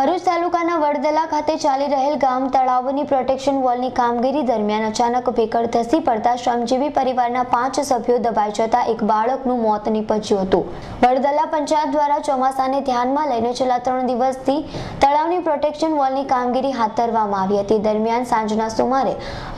ભરૂચ તાલુકાના વડદલા ખાતે ચાલી રહેલ ગામ તળાવોની પ્રોટેક્શન વોલની કામગીરી દરમિયાન અચાનક ભેકડ ધસી પડતા શ્રમજીવી પરિવારના પાંચ સભ્યો દબાઈ જતા એક બાળકનું મોત નીપજ્યું હતું. વડદલા પંચાયત દ્વારા ચોમાસાને ધ્યાનમાં લઈને છેલ્લા ત્રણ દિવસથી તળાવની પ્રોટેક્શન વોલની કામગીરી હાથ ધરવામાં આવી હતી. દરમિયાન સાંજના સુમારે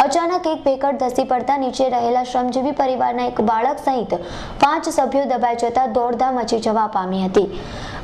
અચાનક એક ભેકડ ધસી પડતા નીચે રહેલા શ્રમજીવી પરિવારના એક બાળક સહિત પાંચ સભ્યો દબાઈ જતા દોડધામ મચી જવા પામી હતી.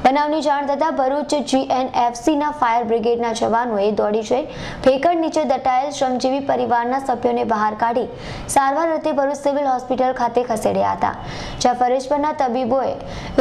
બનાવની જાણ થતાં ભરૂચ જીએનએફસીના ફાયર બ્રિગેડના જવાનોએ દોડી જઈ ભેકડ નીચે દટાયેલ શ્રમજીવી પરિવારના સભ્યોને બહાર કાઢી સારવાર અર્થે ભરૂચ સિવિલ હોસ્પિટલ ખાતે ખસેડ્યા હતા, જ્યાં ફરજ પરના તબીબોએ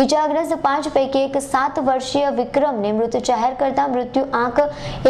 ઇજાગ્રસ્ત પાંચ પૈકી એક સાત વર્ષીય વિક્રમને મૃત જાહેર કરતા મૃત્યુ આંક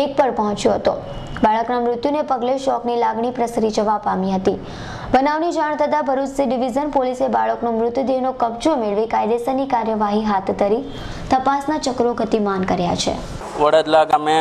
એક પર પહોંચ્યો હતો. બાળકના મૃત્યુને પગલે શોકની લાગણી પ્રસરી જવા પામી હતી. બનાવની જાણ થતાં ભરૂચ સી ડિવિઝન પોલીસે બાળકનો મૃતદેહનો કબજો મેળવી કાયદેસરની કાર્યવાહી હાથ ધરી તપાસના ચક્રો ગતિમાન કર્યા છે. વડદલા ગામે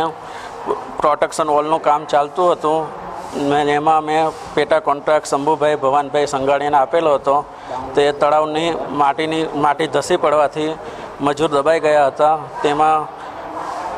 પ્રોટેક્શન વોલનું કામ ચાલતું હતું. ને એમાં મેં પેટા કોન્ટ્રાક્ટ શંભુભાઈ ભવાનભાઈ સંગાડીને આપેલો હતો. તે તળાવની માટીની, માટી ધસી પડવાથી મજૂર દબાઈ ગયા હતા. તેમાં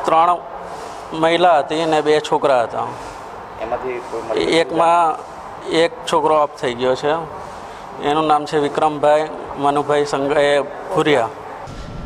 ત્રણ મહિલા હતી અને બે છોકરા હતા. એમાંથી એકમાં એક છોકરો ઓફ થઈ ગયો છે. એનું નામ છે વિક્રમભાઈ મનુભાઈ સંગા એ ભુરિયા.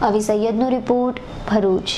આવી સૈયદનો રિપોર્ટ ભરૂચ.